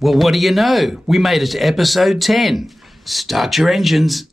Well, what do you know? We made it to episode 10. Start your engines.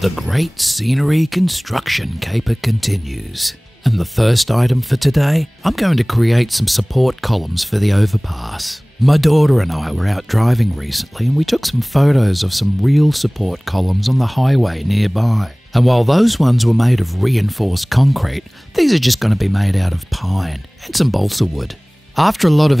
The Great Scenery Construction Caper continues. And the first item for today, I'm going to create some support columns for the overpass. My daughter and I were out driving recently and we took some photos of some real support columns on the highway nearby. And while those ones were made of reinforced concrete, these are just going to be made out of pine and some balsa wood. After a lot of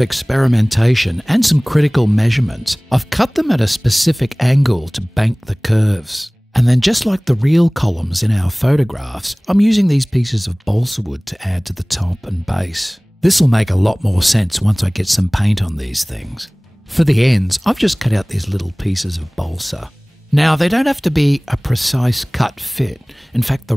experimentation and some critical measurements, I've cut them at a specific angle to bank the curves. And then, just like the real columns in our photographs, I'm using these pieces of balsa wood to add to the top and base. This will make a lot more sense once I get some paint on these things. For the ends, I've just cut out these little pieces of balsa. Now, they don't have to be a precise cut fit. In fact, the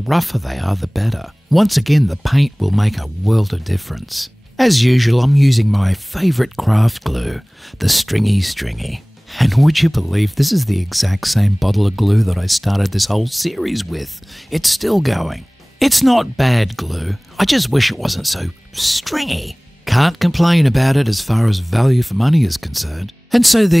rougher they are, the better. Once again, the paint will make a world of difference. As usual, I'm using my favourite craft glue, the Stringy Stringy. And would you believe this is the exact same bottle of glue that I started this whole series with? It's still going. It's not bad glue. I just wish it wasn't so stringy. Can't complain about it as far as value for money is concerned. And so there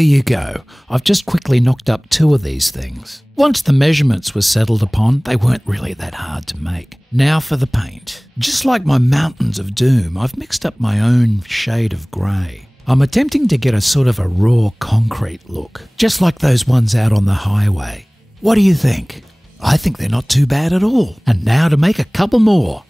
you go. I've just quickly knocked up two of these things. Once the measurements were settled upon, they weren't really that hard to make. Now for the paint. Just like my Mountains of Doom, I've mixed up my own shade of grey. I'm attempting to get a sort of a raw concrete look, just like those ones out on the highway. What do you think? I think they're not too bad at all. And now to make a couple more.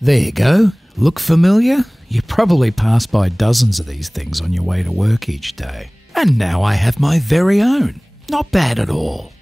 There you go. Look familiar? You probably pass by dozens of these things on your way to work each day. And now I have my very own. Not bad at all.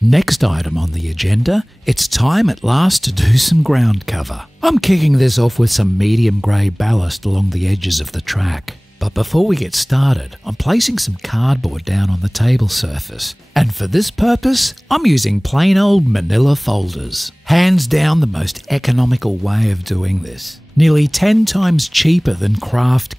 Next item on the agenda, it's time at last to do some ground cover. I'm kicking this off with some medium grey ballast along the edges of the track. But before we get started, I'm placing some cardboard down on the table surface. And for this purpose, I'm using plain old manila folders. Hands down the most economical way of doing this. Nearly 10 times cheaper than craft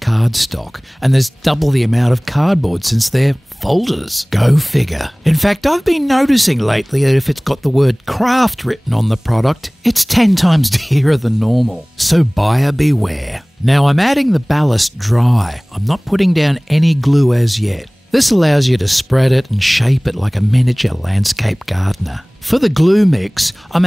cardstock, and there's double the amount of cardboard since they're folders. Go figure. In fact, I've been noticing lately that if it's got the word craft written on the product, it's 10 times dearer than normal. So buyer beware. Now I'm adding the ballast dry. I'm not putting down any glue as yet. This allows you to spread it and shape it like a miniature landscape gardener. For the glue mix, I'm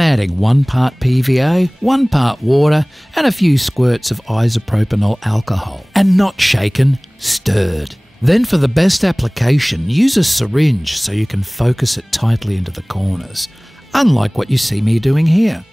adding one part PVA, one part water, and a few squirts of isopropyl alcohol. And not shaken, stirred. Then for the best application, use a syringe so you can focus it tightly into the corners, unlike what you see me doing here.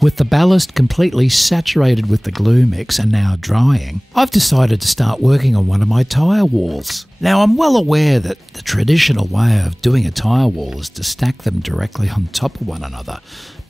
With the ballast completely saturated with the glue mix and now drying, I've decided to start working on one of my tyre walls. Now I'm well aware that the traditional way of doing a tyre wall is to stack them directly on top of one another.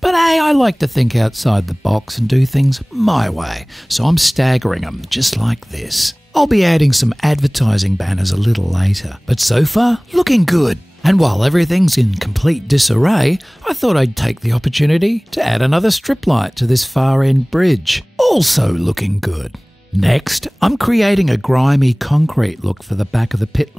But hey, I like to think outside the box and do things my way, so I'm staggering them just like this. I'll be adding some advertising banners a little later, but so far, looking good. And while everything's in complete disarray, I thought I'd take the opportunity to add another strip light to this far end bridge. Also looking good. Next, I'm creating a grimy concrete look for the back of the pit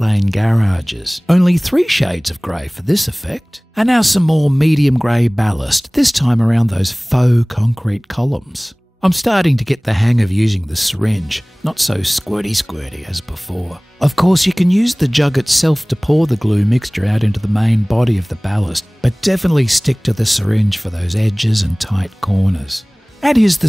lane garages. Only three shades of grey for this effect. And now some more medium grey ballast, this time around those faux concrete columns. I'm starting to get the hang of using the syringe, not so squirty squirty as before. Of course, you can use the jug itself to pour the glue mixture out into the main body of the ballast, but definitely stick to the syringe for those edges and tight corners. And here's the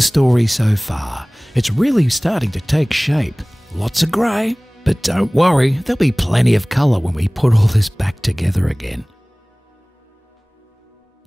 story so far. It's really starting to take shape. Lots of grey, but don't worry, there'll be plenty of colour when we put all this back together again.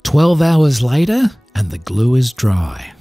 12 hours later, and the glue is dry.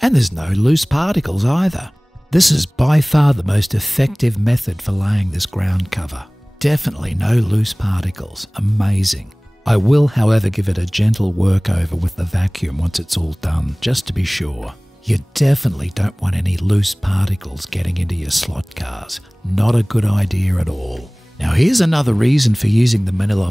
And there's no loose particles either. This is by far the most effective method for laying this ground cover. Definitely no loose particles. Amazing. I will, however, give it a gentle work over with the vacuum once it's all done, just to be sure. You definitely don't want any loose particles getting into your slot cars. Not a good idea at all. Now, here's another reason for using the manila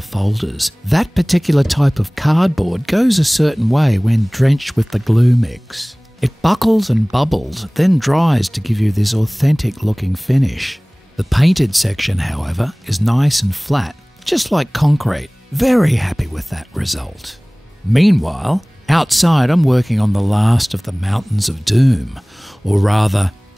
folders. That particular type of cardboard goes a certain way when drenched with the glue mix. It buckles and bubbles, then dries to give you this authentic looking finish. The painted section, however, is nice and flat, just like concrete. Very happy with that result. Meanwhile, outside I'm working on the last of the Mountains of Doom, or rather,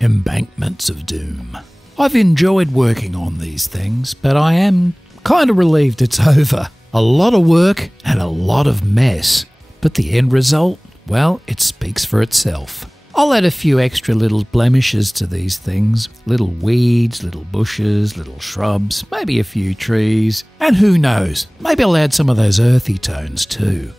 Embankments of Doom. I've enjoyed working on these things, but I am kind of relieved it's over. A lot of work and a lot of mess, but the end result, well, it speaks for itself. I'll add a few extra little blemishes to these things little weeds, little bushes, little shrubs, maybe a few trees, and who knows, maybe I'll add some of those earthy tones too.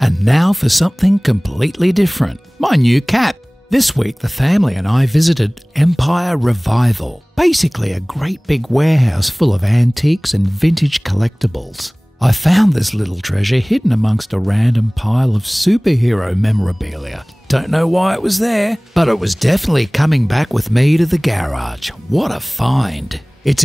And now for something completely different my new cat. This week, the family and I visited Empire Revival, basically a great big warehouse full of antiques and vintage collectibles. I found this little treasure hidden amongst a random pile of superhero memorabilia. Don't know why it was there, but it was definitely coming back with me to the garage. What a find! It's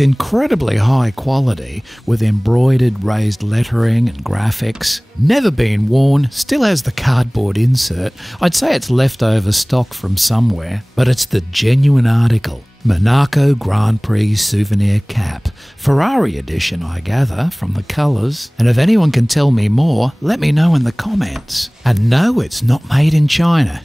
incredibly high quality with embroidered raised lettering and graphics. Never been worn, still has the cardboard insert. I'd say it's leftover stock from somewhere, but it's the genuine article. Monaco Grand Prix souvenir cap. Ferrari edition, I gather, from the colours. And if anyone can tell me more, let me know in the comments. And no, it's not made in China.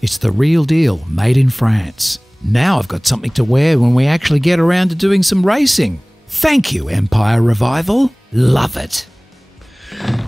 It's the real deal, made in France. Now I've got something to wear when we actually get around to doing some racing. Thank you, Empire Revival. Love it.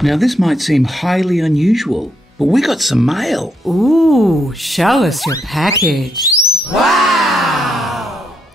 Now, this might seem highly unusual, but we got some mail. Ooh, show us your package.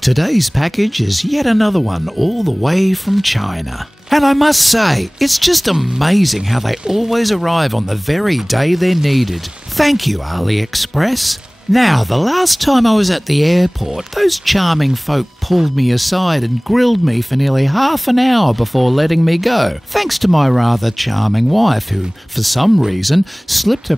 Today's package is yet another one all the way from China. And I must say, it's just amazing how they always arrive on the very day they're needed. Thank you, AliExpress. Now, the last time I was at the airport, those charming folk pulled me aside and grilled me for nearly half an hour before letting me go, thanks to my rather charming wife, who, for some reason, slipped a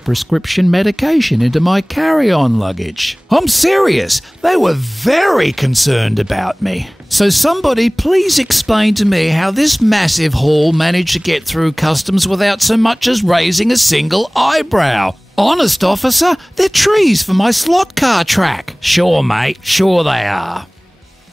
prescription medication into my carry on luggage. I'm serious, they were very concerned about me. So, somebody please explain to me how this massive haul managed to get through customs without so much as raising a single eyebrow. Honest, officer, they're trees for my slot car track. Sure, mate, sure they are.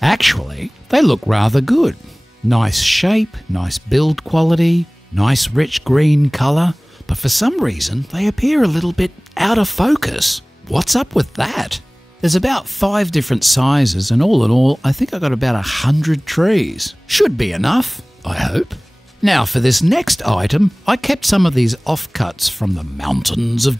Actually, they look rather good. Nice shape, nice build quality, nice rich green colour, but for some reason they appear a little bit out of focus. What's up with that? There's about five different sizes, and all in all, I think I got about a hundred trees. Should be enough, I hope. Now, for this next item, I kept some of these offcuts from the Mountains of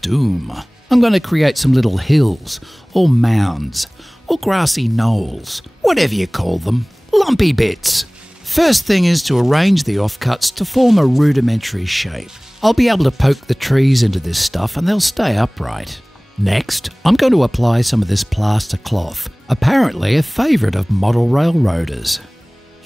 Doom. I'm going to create some little hills, or mounds, or grassy knolls, whatever you call them, lumpy bits. First thing is to arrange the offcuts to form a rudimentary shape. I'll be able to poke the trees into this stuff and they'll stay upright. Next, I'm going to apply some of this plaster cloth, apparently a favourite of model railroaders.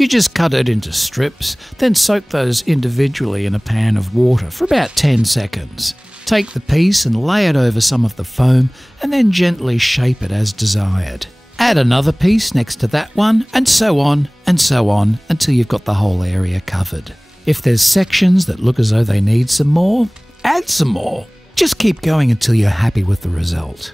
You just cut it into strips, then soak those individually in a pan of water for about 10 seconds. Take the piece and lay it over some of the foam, and then gently shape it as desired. Add another piece next to that one, and so on, and so on, until you've got the whole area covered. If there's sections that look as though they need some more, add some more. Just keep going until you're happy with the result.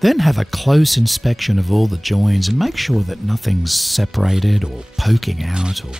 Then have a close inspection of all the joins and make sure that nothing's separated or poking out or.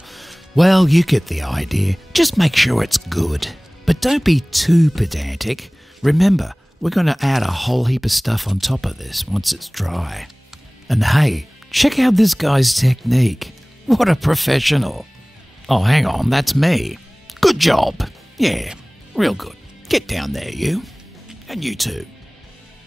Well, you get the idea. Just make sure it's good. But don't be too pedantic. Remember, we're going to add a whole heap of stuff on top of this once it's dry. And hey, check out this guy's technique. What a professional. Oh, hang on, that's me. Good job. Yeah, real good. Get down there, you. And you too.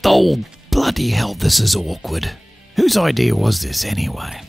Oh, bloody hell, this is awkward. Whose idea was this anyway?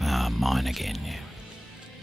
Ah, mine again, yeah.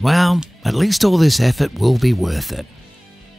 Well, at least all this effort will be worth it.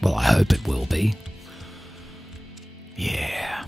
Well, I hope it will be. Yeah.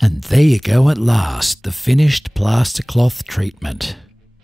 And there you go at last, the finished plaster cloth treatment.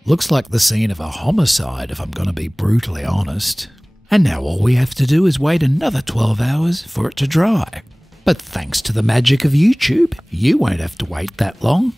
Looks like the scene of a homicide, if I'm going to be brutally honest. And now all we have to do is wait another 12 hours for it to dry. But thanks to the magic of YouTube, you won't have to wait that long.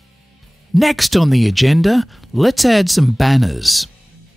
Next on the agenda, let's add some banners.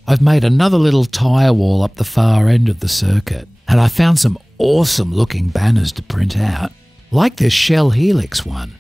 I've made another little tyre wall up the far end of the circuit, and I found some awesome looking banners to print out, like this Shell Helix one.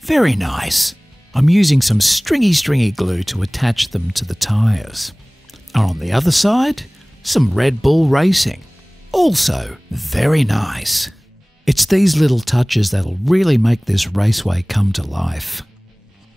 Very nice. I'm using some stringy stringy glue to attach them to the tyres. And on the other side, some Red Bull Racing. Also, very nice. It's these little touches that'll really make this raceway come to life.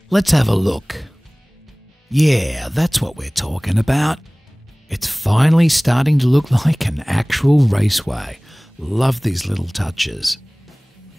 Let's have a look. Yeah, that's what we're talking about. It's finally starting to look like an actual raceway. Love these little touches.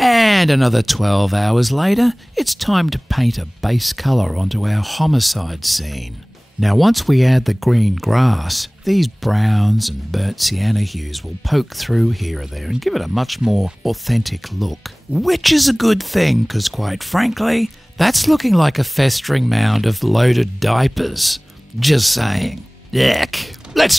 And another 12 hours later, it's time to paint a base colour onto our homicide scene. Now, once we add the green grass, these browns and burnt sienna hues will poke through here or there and give it a much more authentic look. Which is a good thing, because quite frankly, that's looking like a festering mound of loaded diapers. Just saying. Yuck. Let's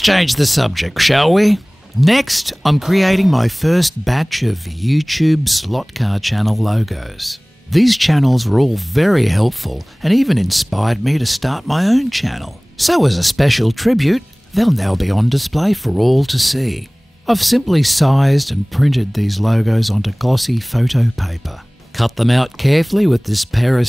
change the subject, shall we? Next, I'm creating my first batch of YouTube slot car channel logos. These channels were all very helpful and even inspired me to start my own channel. So, as a special tribute, they'll now be on display for all to see. I've simply sized and printed these logos onto glossy photo paper, cut them out carefully with this pair of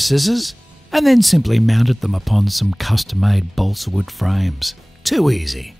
scissors, and then simply mounted them upon some custom made balsa wood frames. Too easy.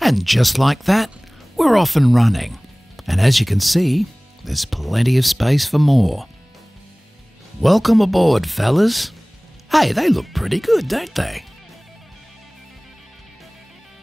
And just like that, we're off and running. And as you can see, there's plenty of space for more. Welcome aboard, fellas. Hey, they look pretty good, don't they?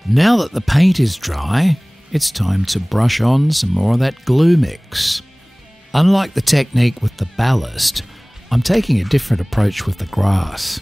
Now that the paint is dry, it's time to brush on some more of that glue mix. Unlike the technique with the ballast, I'm taking a different approach with the grass.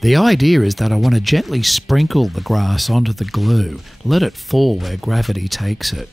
The idea is that I want to gently sprinkle the grass onto the glue, let it fall where gravity takes it.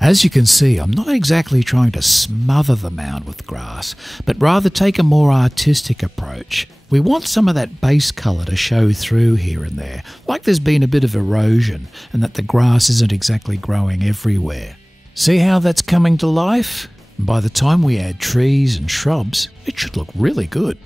As you can see, I'm not exactly trying to smother the mound with grass, but rather take a more artistic approach. We want some of that base colour to show through here and there, like there's been a bit of erosion and that the grass isn't exactly growing everywhere. See how that's coming to life? And By the time we add trees and shrubs, it should look really good.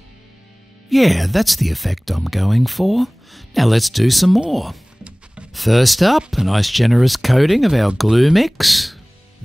Yeah, that's the effect I'm going for. Now let's do some more. First up, a nice generous coating of our glue mix.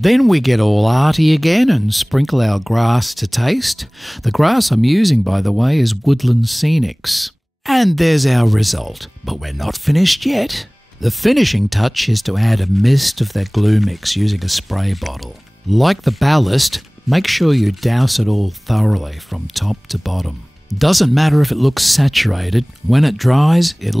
Then we get all arty again and sprinkle our grass to taste. The grass I'm using, by the way, is Woodland Scenics. And there's our result. But we're not finished yet. The finishing touch is to add a mist of that glue mix using a spray bottle. Like the ballast, make sure you douse it all thoroughly from top to bottom. Doesn't matter if it looks saturated, when it dries, it'll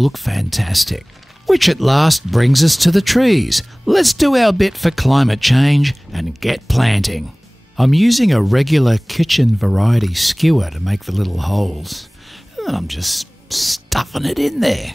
look fantastic. Which at last brings us to the trees. Let's do our bit for climate change and get planting. I'm using a regular kitchen variety skewer to make the little holes, and I'm just stuffing it in there.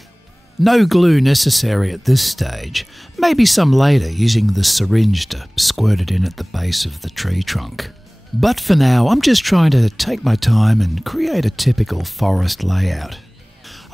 No glue necessary at this stage, maybe some later using the syringe to squirt it in at the base of the tree trunk. But for now, I'm just trying to take my time and create a typical forest layout.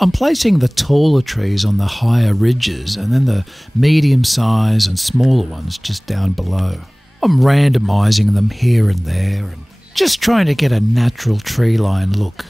I'm placing the taller trees on the higher ridges and then the medium size and smaller ones just down below. I'm randomising them here and there and just trying to get a natural tree line look.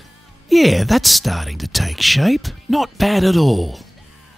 Yeah, that's starting to take shape. Not bad at all.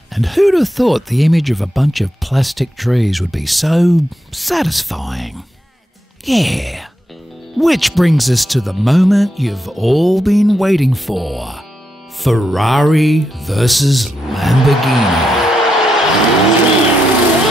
And who'd have thought the image of a bunch of plastic trees would be so satisfying? Yeah. Which brings us to the moment you've all been waiting for. Ferrari versus Lamborghini.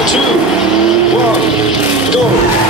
Two, one, go.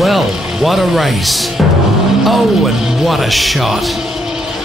Ferrari what a race. Oh, and what a shot.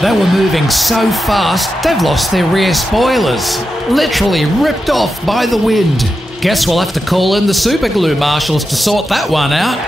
They were moving so fast, they've lost their rear spoilers. Literally ripped off by the wind. Guess we'll have to call in the super glue marshals to sort that one out.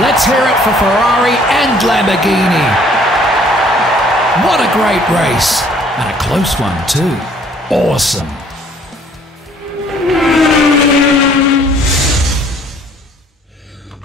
Let's hear it for Ferrari and Lamborghini. What a great race. And a close one, too. Awesome.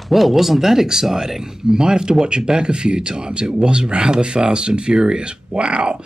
Well, wasn't that exciting? Might have to watch it back a few times. It was rather fast and furious. Wow.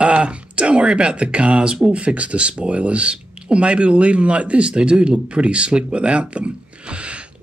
Uh, don't worry about the cars. We'll fix the spoilers. Or maybe we'll leave them like this. They do look pretty slick without them.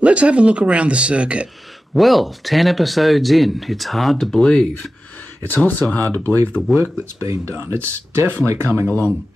Let's have a look around the circuit. Well, 10 episodes in. It's hard to believe. It's also hard to believe the work that's been done. It's definitely coming along.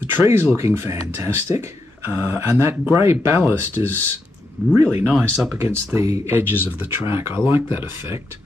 The tree's looking fantastic. Uh, and that grey ballast is really nice up against the edges of the track. I like that effect.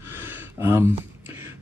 Um,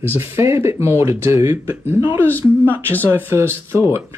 there's a fair bit more to do, but not as much as I first thought.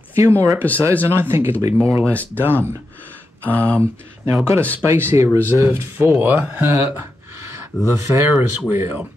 A few more episodes, and I think it'll be more or less done. Um, now, I've got a space here reserved for uh, the Ferris wheel.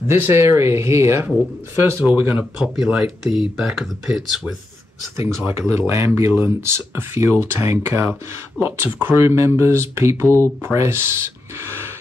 This area here, well, first of all, we're going to populate the back of the pits with things like a little ambulance, a fuel tanker, lots of crew members, people, press,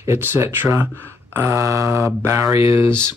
etc., uh, barriers,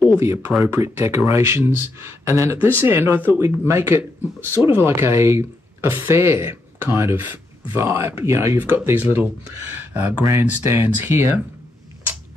all the appropriate decorations. And then at this end, I thought we'd make it sort of like a, a fair kind of vibe. You know, you've got these little uh, grandstands here.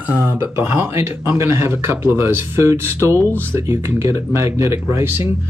Uh, but behind, I'm going to have a couple of those food stalls that you can get at Magnetic Racing.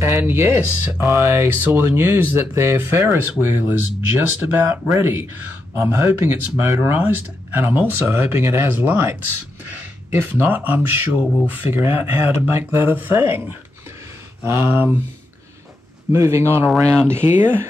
And yes, I saw the news that their Ferris wheel is just about ready. I'm hoping it's motorized, and I'm also hoping it has lights. If not, I'm sure we'll figure out how to make that a thing. Um, moving on around here,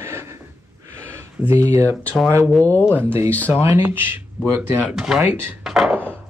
the uh, tyre wall and the signage worked out great.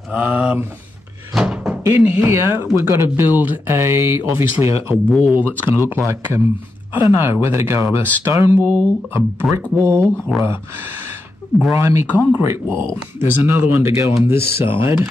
Um, in here, we've got to build a obviously a, a wall that's going to look like um, I don't know whether to go a stone wall, a brick wall, or a grimy concrete wall. There's another one to go on this side,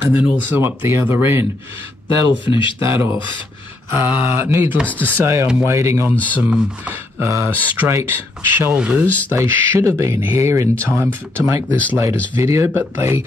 and then also up the other end. That'll finish that off. Uh, needless to say, I'm waiting on some uh, straight shoulders. They should have been here in time for, to make this latest video, but they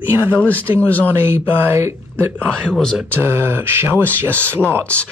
you know, the listing was on eBay. Oh, who was it? Uh, show us your slots.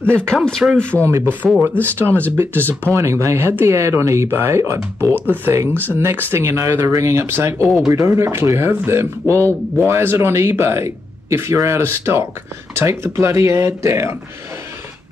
They've come through for me before. This time is a bit disappointing. They had the ad on eBay. I bought the things, and next thing you know, they're ringing up saying, "Oh, we don't actually have them." Well, why is it on eBay if you're out of stock? Take the bloody ad down.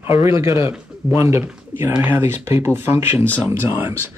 I really got to wonder, you know, how these people function sometimes.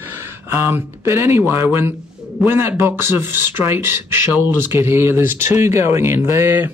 Um, but anyway, when when that box of straight shoulders get here, there's two going in there.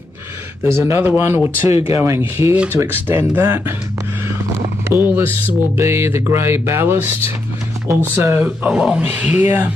There's another one or two going here to extend that. All this will be the grey ballast. Also along here.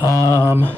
Um,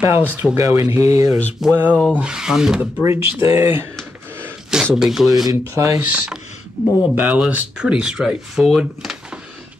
ballast will go in here as well, under the bridge there. This will be glued in place. More ballast, pretty straightforward.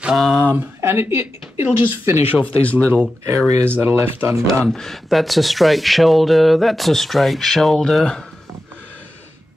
Um, and it, it, it'll just finish off these little areas that are left undone. That's a straight shoulder, that's a straight shoulder.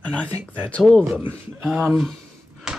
And I think that's all of them. Um,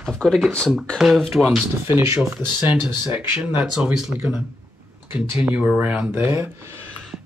I've got to get some curved ones to finish off the center section. That's obviously going to continue around there.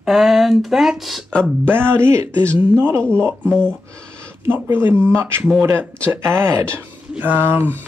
And that's about it. There's not a lot more, not really much more to, to add. Um,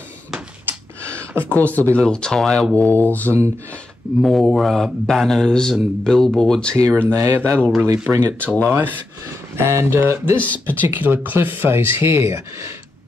of course, there'll be little tyre walls and more uh, banners and billboards here and there. That'll really bring it to life. And uh, this particular cliff face here,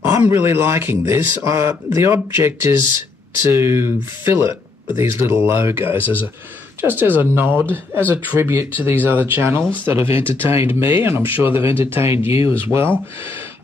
I'm really liking this. Uh, the object is to fill it with these little logos as a just as a nod, as a tribute to these other channels that have entertained me, and I'm sure they've entertained you as well.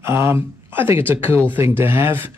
Um, I think it's a cool thing to have.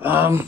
Um,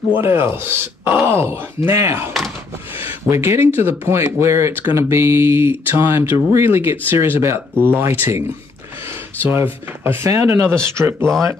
what else? Oh, now we're getting to the point where it's going to be time to really get serious about lighting. So I've I found another strip light.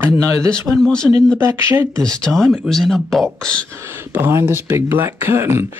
And no, this one wasn't in the back shed this time. It was in a box behind this big black curtain.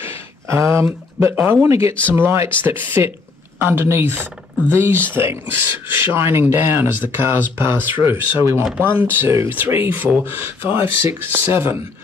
Um, but I want to get some lights that fit underneath these things shining down as the cars pass through. So we want one, two, three, four, five, six, seven.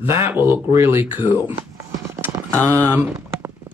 That will look really cool. Um,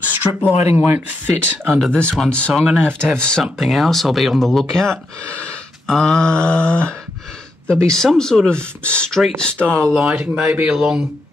strip lighting won't fit under this one, so I'm going to have to have something else. I'll be on the lookout. Uh, there'll be some sort of street style lighting, maybe along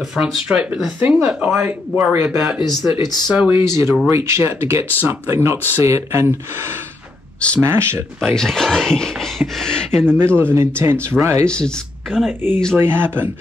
the front straight. But the thing that I worry about is that it's so easy to reach out to get something, not see it, and smash it, basically. In the middle of an intense race, it's going to easily happen.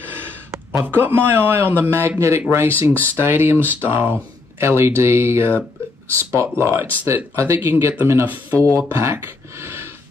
I've got my eye on the magnetic racing stadium style LED uh, spotlights that I think you can get them in a four pack.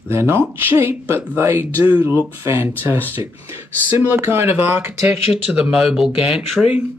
They're not cheap, but they do look fantastic. Similar kind of architecture to the mobile gantry.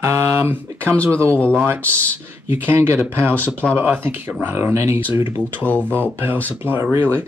Um, it comes with all the lights. You can get a power supply, but I think you can run it on any suitable 12 volt power supply, really.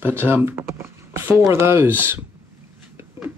But um, four of those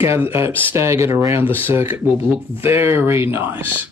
uh, staggered around the circuit will look very nice.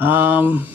Um,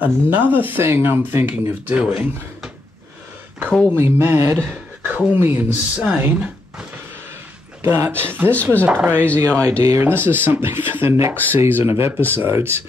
another thing I'm thinking of doing, call me mad, call me insane, but this was a crazy idea, and this is something for the next season of episodes.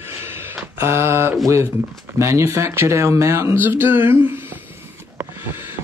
Uh, we've manufactured our mountains of doom,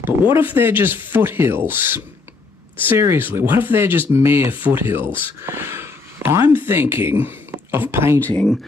but what if they're just foothills? Seriously, what if they're just mere foothills? I'm thinking of painting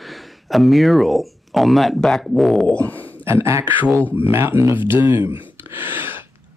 a mural on that back wall, an actual mountain of doom.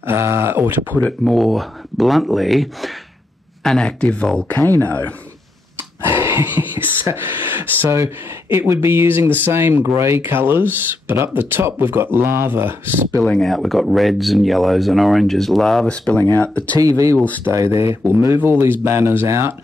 Uh, or to put it more bluntly, an active volcano. so, so, it would be using the same grey colours, but up the top we've got lava spilling out. We've got reds and yellows and oranges, lava spilling out. The TV will stay there. We'll move all these banners out.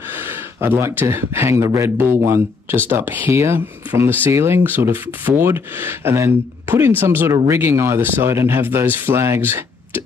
I'd like to hang the Red Bull one just up here from the ceiling, sort of forward, and then put in some sort of rigging either side and have those flags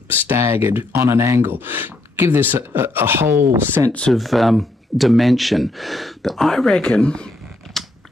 staggered on an angle. Give this a, a whole sense of um, dimension. But I reckon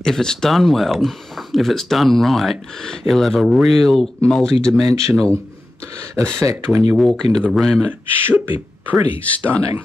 if it's done well, if it's done right, it'll have a real multi-dimensional effect when you walk into the room, and it should be pretty stunning.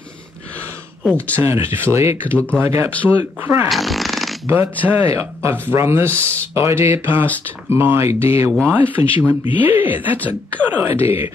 Alternatively, it could look like absolute crap. But hey, I've run this idea past my dear wife, and she went, "Yeah, that's a good idea."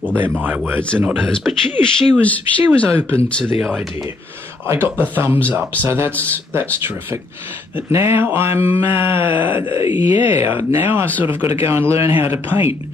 Well, they're my words; they're not hers. But she, she was, she was open to the idea. I got the thumbs up, so that's that's terrific. But now I'm, uh, yeah, now I've sort of got to go and learn how to paint.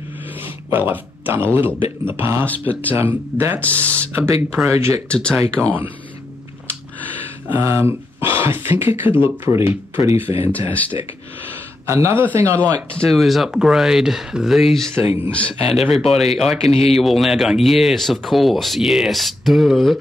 Well, I've done a little bit in the past, but um, that's a big project to take on. Um, I think it could look pretty pretty fantastic. Another thing I'd like to do is upgrade these things. And everybody, I can hear you all now going, yes, of course, yes, duh.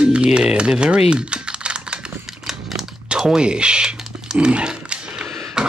Yeah, they're very toyish.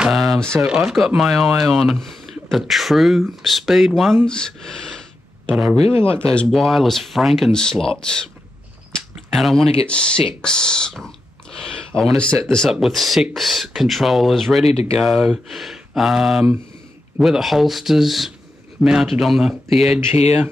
Um, so I've got my eye on the true speed ones, but I really like those wireless Frankenslots. And I want to get six. I want to set this up with six controllers ready to go um, with the holsters mounted on the, the edge here.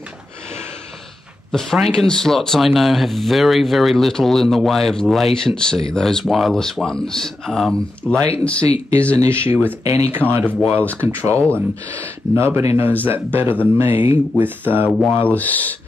The Frankenslots I know have very, very little in the way of latency, those wireless ones. Um, latency is an issue with any kind of wireless control, and nobody knows that better than me with uh, wireless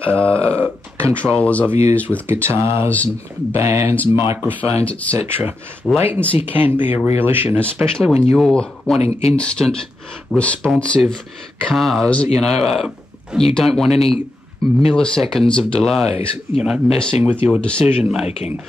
uh, controllers I've used with guitars and bands and microphones, etc. Latency can be a real issue, especially when you're wanting instant, responsive cars. You know, uh, you don't want any milliseconds of delays, you know, messing with your decision making.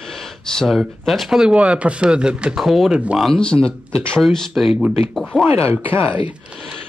So that's probably why I prefer the, the corded ones, and the, the true speed would be quite okay.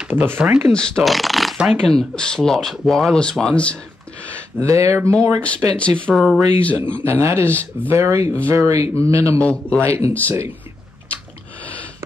But the Frankenstock, Frankenslot wireless ones, they're more expensive for a reason, and that is very, very minimal latency.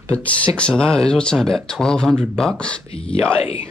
But six of those, what's that, about 1200 bucks? Yay.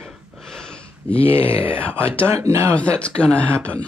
Yeah, I don't know if that's going to happen.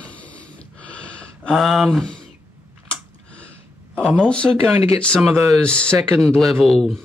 Um, I'm also going to get some of those second level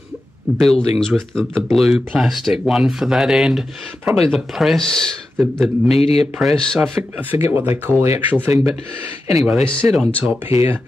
buildings with the, the blue plastic. One for that end, probably the press, the, the media press. I, for, I forget what they call the actual thing, but anyway, they sit on top here.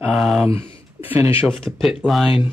Um, finish off the pit lane.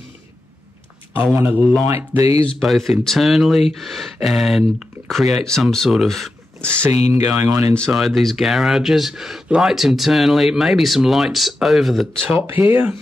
I want to light these both internally and create some sort of scene going on inside these garages. Lights internally, maybe some lights over the top here,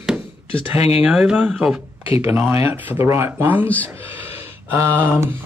just hanging over. I'll keep an eye out for the right ones. Um,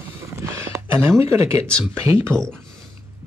and then we've got to get some people.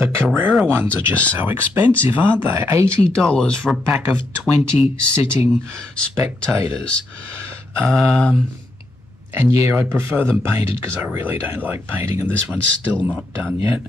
The Carrera ones are just so expensive, aren't they? $80 for a pack of 20 sitting spectators. Um, and yeah, I prefer them painted because I really don't like painting, and this one's still not done yet.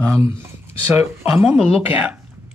Um, so I'm on the lookout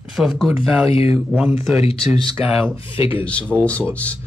for good value 132 scale figures of all sorts.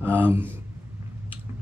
Um,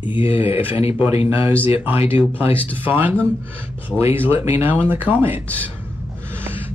yeah, if anybody knows the ideal place to find them, please let me know in the comments.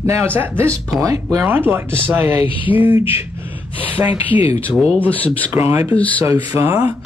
Now, it's at this point where I'd like to say a huge thank you to all the subscribers so far.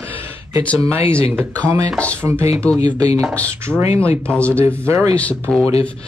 It's amazing. The comments from people, you've been extremely positive, very supportive,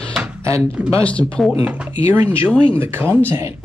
and most important, you're enjoying the content.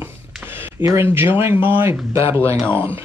You're enjoying my babbling on.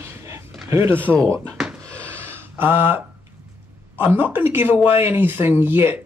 Who'd have thought? Uh, I'm not going to give away anything yet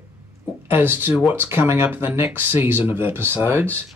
as to what's coming up in the next season of episodes.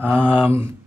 Um,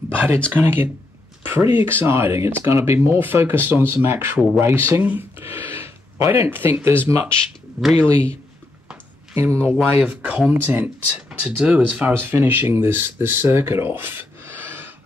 but it's going to get pretty exciting. It's going to be more focused on some actual racing. I don't think there's much really in the way of content to do as far as finishing this, this circuit off.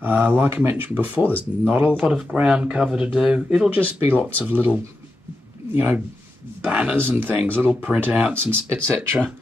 Uh, like I mentioned before, there's not a lot of ground cover to do. It'll just be lots of little, you know, banners and things, little printouts, and etc.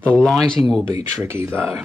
The lighting will be tricky though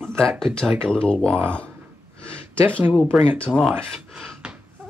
that could take a little while. Definitely will bring it to life.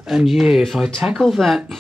And yeah, if I tackle that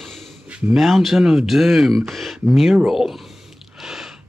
Mountain of Doom mural,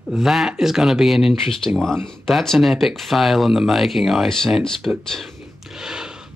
that is going to be an interesting one. That's an epic fail in the making, I sense, but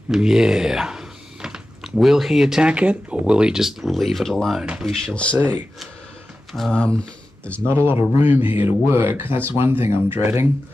yeah. Will he attack it or will he just leave it alone? We shall see. Um, there's not a lot of room here to work. That's one thing I'm dreading.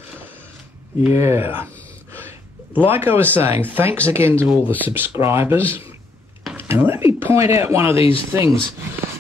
Yeah like I was saying, thanks again to all the subscribers. And let me point out one of these things.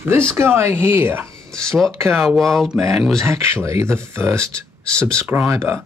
This guy here, Slot Car Wildman, was actually the first subscriber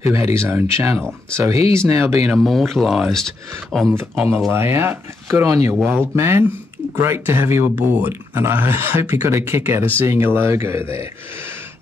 who had his own channel. So he's now been immortalized on the, on the layout. Good on you, Wildman. Great to have you aboard. And I hope you got a kick out of seeing your logo there.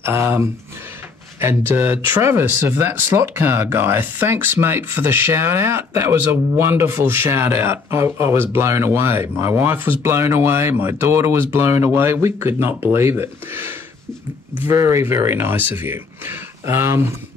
Um, and uh, Travis of that slot car guy, thanks, mate, for the shout out. That was a wonderful shout out. I, I, was blown away. My wife was blown away. My daughter was blown away. We could not believe it. Very, very nice of you. Um,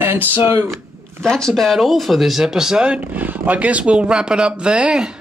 and so that's about all for this episode. I guess we'll wrap it up there.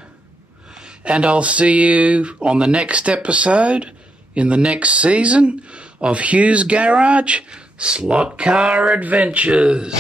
And I'll see you on the next episode in the next season of Hughes Garage Slot Car Adventures.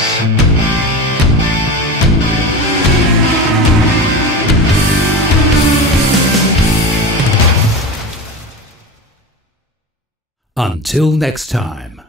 Until next time.